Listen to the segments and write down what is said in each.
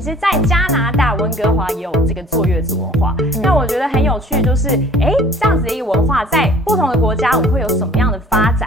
其实，在加拿大温哥华也有这个坐月子文化。那我觉得很有趣，就是哎，这样子的一个文化，在不同的国家，我们会有什么样的发展？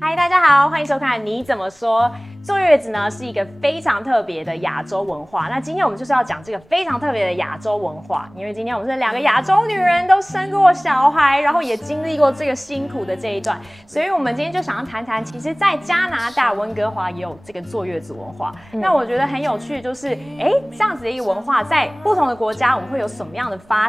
嗨，大家好，欢迎收看《你怎么说》。坐月子呢是一个非常特别的亚洲文化。那今天我们就是要讲这个非常特别的亚洲文化，因为今天我们是两个亚洲女人都生过小孩，然后也经历过这个辛苦的这一段，所以我们今天就想要谈谈，其实，在加拿大温哥华也有这个坐月子文化。那我觉得很有趣，就是哎，这样子的一个文化，在不同的国家，我们会有什么样的发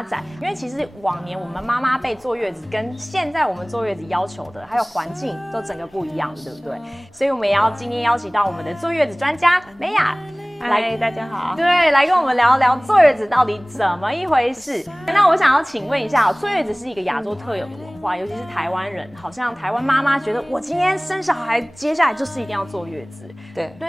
展？因为其实往年我们妈妈被坐月子，跟现在我们坐月子要求的，还有环境都整个不一样，对不对？所以我们也要今天邀请到。我们的坐月子专家美雅，来，大家好，对，来跟我们聊聊坐月子到底怎么一回事。那我想要请问一下，坐月子是一个亚洲特有的文化，尤其是台湾人，好像台湾妈妈觉得我今天生小孩，接下来就是一定要坐月子。对对，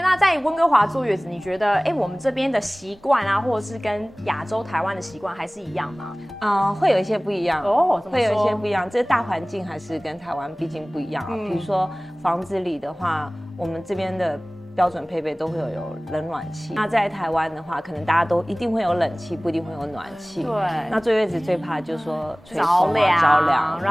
那在温哥华坐月子，你觉得，哎，我们这边的习惯啊，或者是跟亚洲台湾的习惯还是一样吗？啊，会有一些不一样哦，会有一些不一样，这大环境还是跟台湾毕竟不一样啊。比如说房子里的话。我们这边的。标准配备都会有有冷暖气。那在台湾的话，可能大家都一定会有冷气，不一定会有暖气。对。那坐月子最怕就是说着凉，着凉，然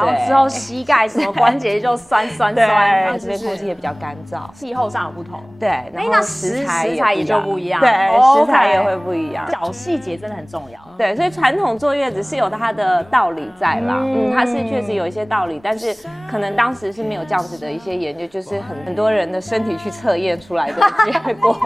后之后膝盖什么关节就酸酸酸。这边空气也比较干燥，气候上有不同。对。哎，那食材食材也就不一样。对，食材也会不一样。小细节真的很重要。对，所以传统坐月子是有它的道理在啦。嗯，它是确实有一些道理，但是可能当时是没有这样子的一些研究，就是很很多人的身体去测验出来的。结果，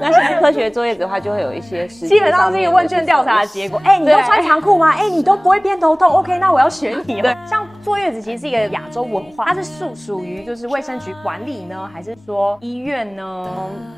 那像科学坐月子的话，就会有一些基本上是一个问卷调查的结果。哎，你都穿长裤吗？哎，你都不会偏头痛？OK，那我要选你了。像坐月子其实是一个亚洲文化，它是属属于就是卫生局管理呢，还是说医院呢？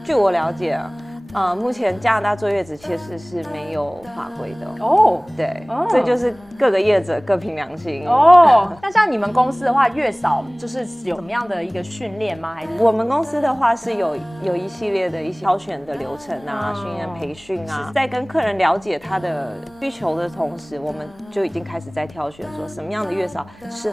据我了解啊。呃，目前加拿大坐月子其实是没有法规的哦。对，这就是各个业者各凭良心哦。那像你们公司的话，月嫂就是有什么样的一个训练吗？还是我们公司的话是有有一系列的一些挑选的流程啊，训练培训啊，在跟客人了解他的需求的同时，我们就已经开始在挑选说什么样的月嫂适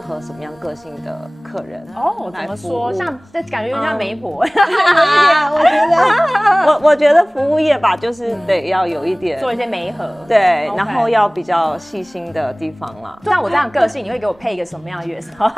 合什么样个性的客人哦。怎么说？像这感觉有点像媒婆 我觉得，我我觉得。服务业吧，就是得要有一点做一些媒合，对，然后要比较细心的地方啦。像我这样个性，你会给我配一个什么样的月嫂？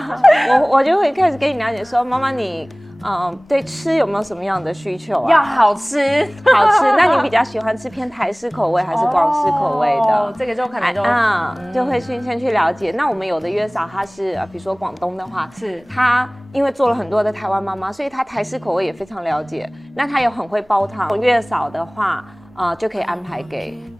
我我就会开始跟你了解说，妈妈你。嗯，对吃有没有什么样的需求啊？要好吃，好吃。那你比较喜欢吃偏台式口味还是广式口味的？这个就可能就啊，就会先先去了解。那我们有的月嫂，她是比如说广东的话，是她因为做了很多的台湾妈妈，所以她台式口味也非常了解。那她也很会煲汤。月嫂的话。啊，就可以安排给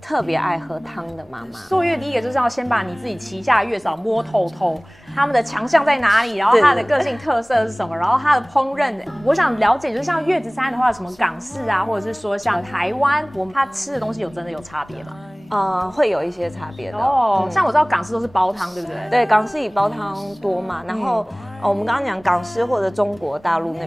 特别爱喝汤的妈妈。坐月第一个就是要先把你自己旗下月嫂摸透透，他们的强项在哪里，然后他的个性特色是什么，然后他的烹饪，我想了解，就是像月子餐的话，什么港式啊，或者是说像台湾，我们他吃的东西有真的有差别吗？呃，会有一些差别的哦。像我知道港式都是煲汤，对不对？对，港式以煲汤多嘛，然后。哦，我们刚刚讲港式或者中国大陆那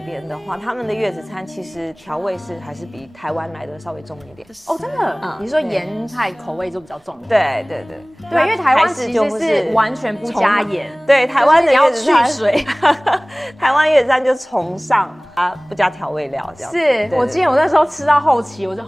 边的话，他们的月子餐其实调味是还是比台湾来的稍微重一点。哦，真的？嗯，你说盐菜口味就比较重。对对对对，因为台湾其实是完全不加盐。对，台湾的要去水。台湾月子餐就崇尚啊不加调味料这样。是我记得我那时候吃到后期，我就。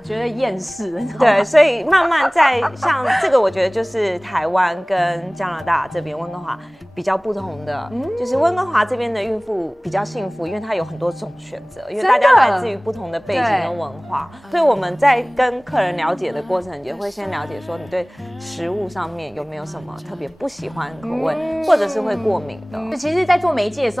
觉得厌世，对，所以慢慢在像这个，我觉得就是台湾跟加拿大这边温哥华比较不同的，就是温哥华这边的孕妇比较幸福，因为它有很多种选择，因为大家来自于不同的背景跟文化，所以我们在跟客人了解的过程，也会先了解说你对食物上面有没有什么特别不喜欢口味，或者是会过敏的。其实，在做媒介的时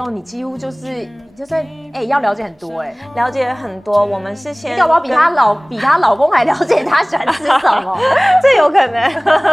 候，你几乎就是就是哎要了解很多哎，了解很多。我们是先要不要比他老比他。老公还了解她喜欢吃什么，这有可能。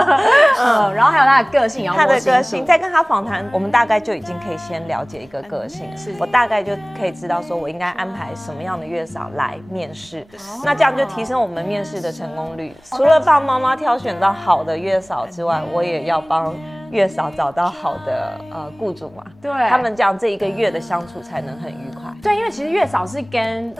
嗯，然后还有她的个性，她的个性，在跟她访谈，我们大概就已经可以先了解一个个性，是我大概就可以知道说我应该安排什么样的月嫂来面试，那这样就提升我们面试的成功率。除了帮妈妈挑选到好的月嫂之外，我也要帮月嫂找到好的呃雇主嘛，对，他们这样这一个月的相处才能很愉快。对，因为其实月嫂是跟。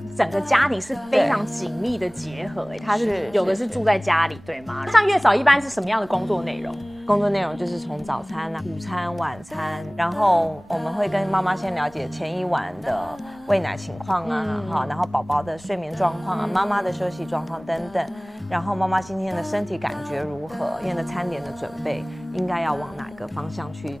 整个家庭是非常紧密的结合，哎，他是有的是住在家里，对吗？像月嫂一般是什么样的工作内容？工作内容就是从早餐啊、午餐、晚餐，然后我们会跟妈妈先了解前一晚的喂奶情况啊，哈、然后宝宝的睡眠状况啊，妈妈的休息状况等等，然后妈妈今天的身体感觉如何，今天的餐点的准备应该要往哪个方向去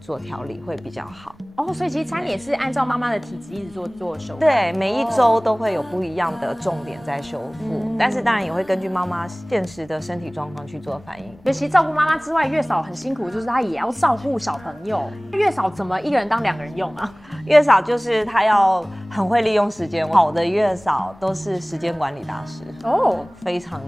做调理会比较好。哦，所以其实餐点是按照妈妈的体质一直做做修复。对，每一周都会有不一样的重点在修复，但是当然也会根据妈妈现实的身体状况去做反应。尤其照顾妈妈之外，月嫂很辛苦，就是她也要照顾小朋友。月嫂怎么一个人当两个人用啊？月嫂就是她要很会利用时间，好的月嫂都是时间管理大师，哦，非常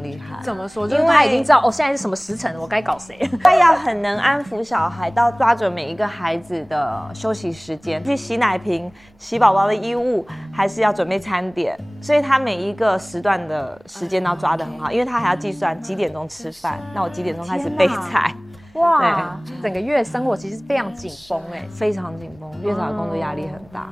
厉害。怎么说？就是因为她已经知道哦，现在是什么时辰，我该搞谁。她要很能安抚小孩，到抓准每一个孩子的休息时间，去洗奶瓶、洗宝宝的衣物，还是要准备餐点，所以他每一个时段的时间都要抓得很好，因为他还要计算几点钟吃饭，那我几点钟开始备菜。哇，整个月生活其实非常紧绷哎。非常紧绷，月嫂的工作压力很大。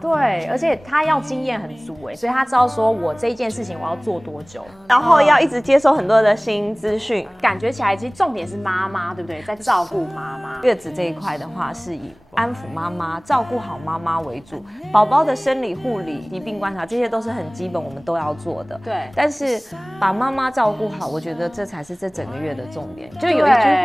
对，而且她要经验很足哎，所以她知道说我这一件事情我要做多久，然后要一直接收很多的新资讯。感觉起来其实重点是妈妈，对不对？在照顾妈妈。月子这一块的话，是以安抚妈妈、照顾好妈妈为主。宝宝的生理护理、疾病观察，这些都是很基本，我们都要做的。对但是把妈妈照顾好，我觉得这才是这整个月的重点。就有一句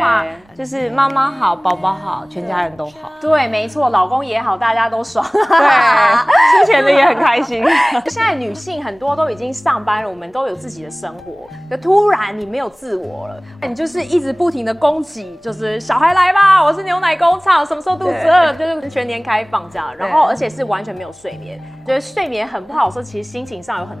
话，就是妈妈好，宝宝好，全家人都好。对，没错，老公也好，大家都爽。对，之前的也很开心。现在女性很多都已经上班了，我们都有自己的生活，可突然你没有自我了，你就是一直不停的攻击，就是小孩来吧，我是牛奶工厂，什么时候肚子饿，就是全年开放这样，然后而且是完全没有睡眠，觉得睡眠很不好的时候，其实心情上有很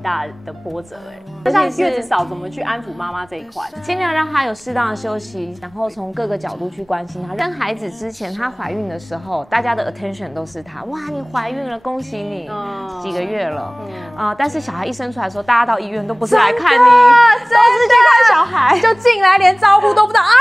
大的波折哎。那像月子嫂怎么去安抚妈妈这一块？尽量让她有适当的休息，然后从各个角度去关心她。生孩子之前，她怀孕的时候，大家的 attention 都是她。哇，你怀孕了，恭喜你，嗯几个月了，啊、但是小孩一生出来的时候，大家到医院都不是来看你，都是去看小孩。就进来连招呼都不知道，哎呀，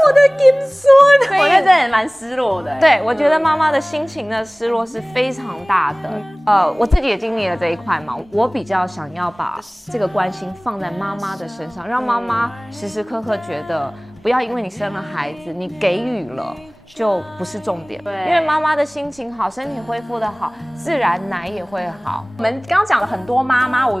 我的金孙，我觉得这也蛮失落的哎。对，我觉得妈妈的心情的失落是非常大的。呃，我自己也经历了这一块嘛，我比较想要把这个关心放在妈妈的身上，让妈妈时时刻刻觉得，不要因为你生了孩子，你给予了。就不是重点，对因为妈妈的心情好，身体恢复的好，自然奶也会好。我们刚刚讲了很多妈妈，我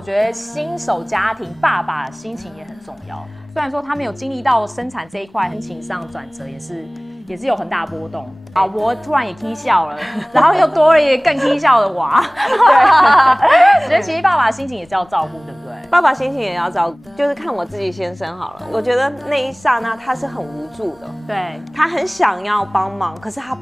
觉得新手家庭爸爸心情也很重要。虽然说他没有经历到生产这一块，心情上转折也是也是有很大波动。老婆突然也 k 笑了，然后又多了一个更 k 笑的娃。对，所以其实爸爸心情也是要照顾，对不对？爸爸心情也要照顾，就是看我自己先生好了。我觉得那一刹那他是很无助的，对，他很想要帮忙，可是他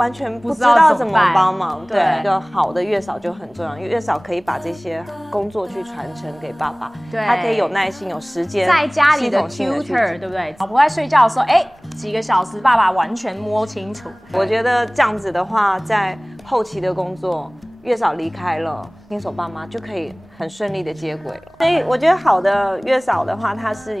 完全不知道道怎么帮忙。对对，一个好的月嫂就很重要，因为月嫂可以把这些工作去传承给爸爸，对他可以有耐心、有时间，在家里的 tutor，对不对？老婆在睡觉的时候，哎，几个小时，爸爸完全摸清楚。我觉得这样子的话，在后期的工作，月嫂离开了，新手爸妈就可以很顺利的接轨了。所以我觉得好的月嫂的话，它是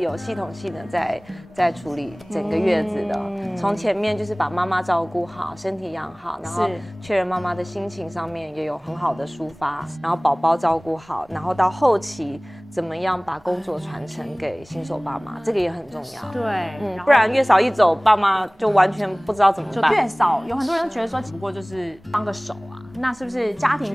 有系统性的在在处理整个月子的。从前面就是把妈妈照顾好，身体养好，然后确认妈妈的心情上面也有很好的抒发，然后宝宝照顾好，然后到后期怎么样把工作传承给新手爸妈，这个也很重要。对，嗯，不然月嫂一走，爸妈就完全不知道怎么就办。月嫂，有很多人觉得说，只不过就是帮个手啊，那是不是家庭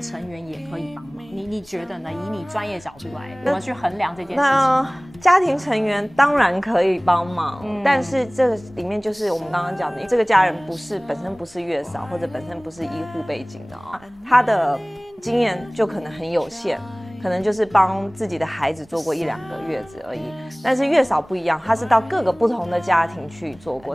成员也可以帮忙？你你觉得呢？以你专业角度来，怎么去衡量这件事情？那家庭成员当然可以帮忙，嗯但是这个里面就是我们刚刚讲的，这个家人不是本身不是月嫂或者本身不是医护背景的哦，他的经验就可能很有限。可能就是帮自己的孩子做过一两个月子而已，但是月嫂不一样，她是到各个不同的家庭去做过，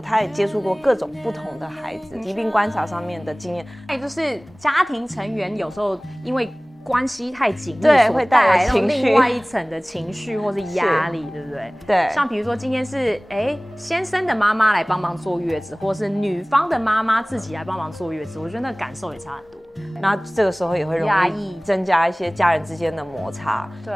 她也接触过各种不同的孩子，疾病观察上面的经验，还有就是家庭成员有时候因为关系太紧密，对会带来另外一层的情绪或是压力，对不对？对像比如说今天是哎先生的妈妈来帮忙坐月子，或是女方的妈妈自己来帮忙坐月子，我觉得那感受也差很多。然后这个时候也会容易增加一些家人之间的摩擦。对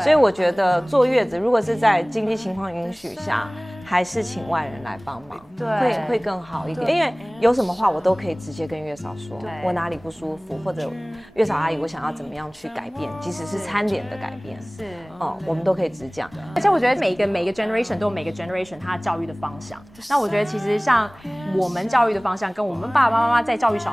所以我觉得坐月子如果是在经济情况允许下，还是请外人来帮忙，对会会更好一点。因为有什么话我都可以直接跟月嫂说对，我哪里不舒服，或者月嫂阿姨我想要怎么样去改变，即使是餐点的改变，是。哦，我们都可以直讲。而且我觉得每一个每一个 generation 都有每个 generation 它教育的方向。那我觉得其实像我们教育的方向，跟我们爸爸妈妈在教育小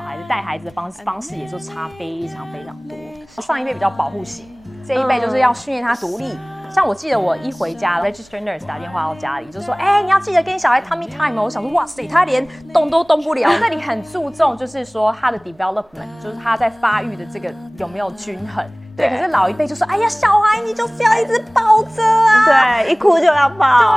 孩子、带孩子的方方式，也就差非常非常多。上一辈比较保护型，这一辈就是要训练他独立。像我记得我一回家，register nurse 打电话到家里，就说：“哎、你要记得跟小孩 tummy time 哦。”我想说：“哇塞，他连动都动不了。”那里很注重就是说他的 development，就是他在发育的这个有没有均衡。对，对可是老一辈就说：“哎呀，小孩你就是要一直抱着啊。”对，一哭就要抱。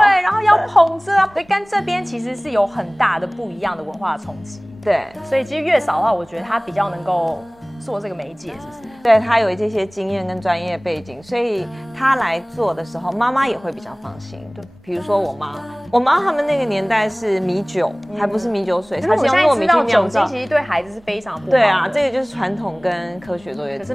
对，然后要捧着啊，所以跟这边其实是有很大的不一样的文化冲击。对所以其实月嫂的话，我觉得他比较能够做这个媒介，是不是？对，他有这些经验跟专业背景，所以他来做的时候，妈妈也会比较放心。对，比如说我妈，我妈他们那个年代是米酒，还不是米酒水，可是我她是用糯米去现在知道酒酿造。精其实对孩子是非常不好。对啊，这个就是传统跟科学作业。可是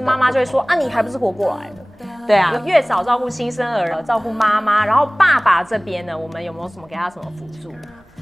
妈妈就会说啊，你还不是活过来的。对啊，月嫂照顾新生儿，照顾妈妈，然后爸爸这边呢，我们有没有什么给他什么辅助？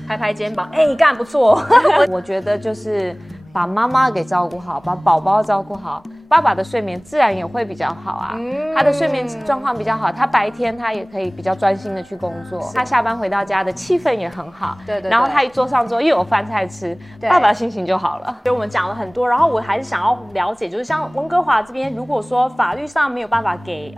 拍拍肩膀，哎、你干不错。我觉得就是把妈妈给照顾好，把宝宝照顾好，爸爸的睡眠自然也会比较好啊。嗯他的睡眠状况比较好，他白天他也可以比较专心的去工作，他下班回到家的气氛也很好。对对对然后他一坐上桌又有饭菜吃，爸爸心情就好了。所以我们讲了很多，然后我还是想要了解，就是像温哥华这边，如果说法律上没有办法给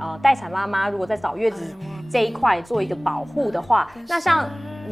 呃待产妈妈，如果在找月子这一块做一个保护的话，那像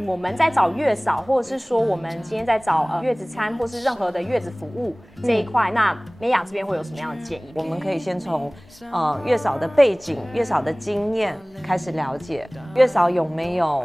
我们在找月嫂，或者是说我们今天在找呃月子餐，或是任何的月子服务这一块，那美雅这边会有什么样的建议？我们可以先从呃月嫂的背景、月嫂的经验开始了解，月嫂有没有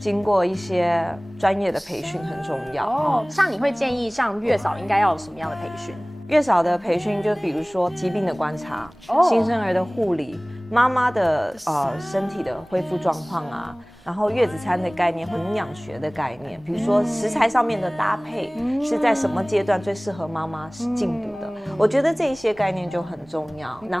经过一些专业的培训很重要。哦，像你会建议像月嫂应该要有什么样的培训？月嫂的培训就比如说疾病的观察、哦新生儿的护理、妈妈的呃身体的恢复状况啊，然后月子餐的概念、营养学的概念，比如说食材上面的搭配是在什么阶段最适合妈妈进补的，我觉得这一些概念就很重要。然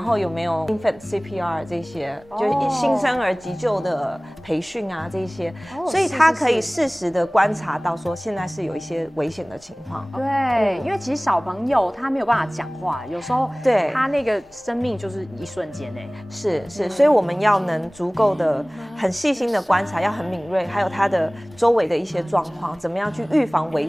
后有没有 infant CPR 这些，就是新生儿急救的培训啊这些，哦所以他可以适时的观察到说现在是有一些危险的情况。对，因为其实小朋友他没有办法讲话，有时候对。他那个生命就是一瞬间哎。是是，所以我们要能足够的、很细心的观察，要很敏锐，还有他的周围的一些状况，怎么样去预防危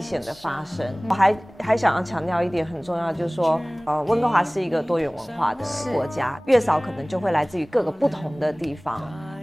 险的发生。我还还想要强调一点很重要，就是说，呃，温哥华是一个多元文化的国家，月嫂可能就会来自于各个不同的地方。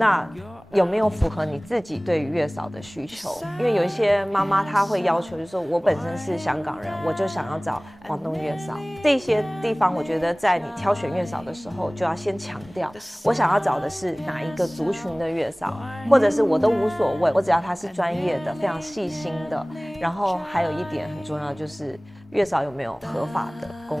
那有没有符合你自己对于月嫂的需求？因为有一些妈妈她会要求，就是说我本身是香港人，我就想要找广东月嫂。这些地方，我觉得在你挑选月嫂的时候，就要先强调，我想要找的是哪一个族群的月嫂，或者是我都无所谓，我只要她是专业的、非常细心的。然后还有一点很重要，就是月嫂有没有合法的工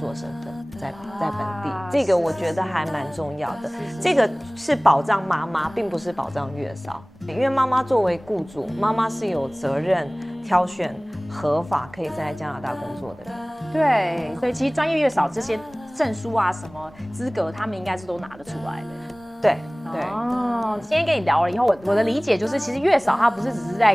作身份在在本地，这个我觉得还蛮重要的。这个是保障妈妈，并不是保障月嫂，因为妈妈作为雇主，妈妈是有责任挑选合法可以在加拿大工作的人。对，所以其实专业月嫂这些证书啊、什么资格，他们应该是都拿得出来的。对对。哦，今天跟你聊了以后，我我的理解就是，其实月嫂她不是只是在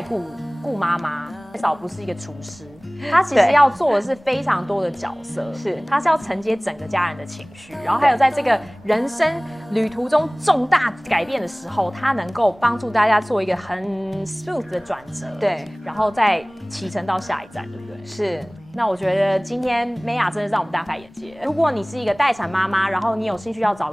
顾顾妈妈，月嫂不是一个厨师，她其实要做的是非常多的角色，是。他是要承接整个家人的情绪，然后还有在这个人生旅途中重大改变的时候，他能够帮助大家做一个很 smooth 的转折，对，然后再启程到下一站，对不对？是那我觉得今天美雅真的让我们大开眼界。如果你是一个待产妈妈，然后你有兴趣要找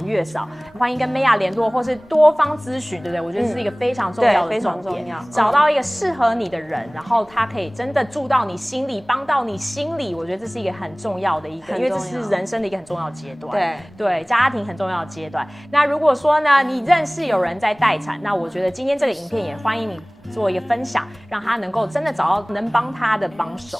月嫂，欢迎跟美雅联络，或是多方咨询，对不对？我觉得是一个非常重要的对非常重要找到一个适合你的人，然后他可以真的住到你心里，帮到你心里。我觉得这是一个很重要的一个，因为这是人生的一个很重要的阶段。对对，家庭很重要的阶段。那如果说呢，你认识有人在待产，那我觉得今天这个影片也欢迎你做一个分享，让他能够真的找到能帮他的帮手，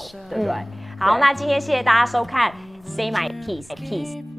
对不对？好，那今天谢谢大家收看，Say My Peace，Peace。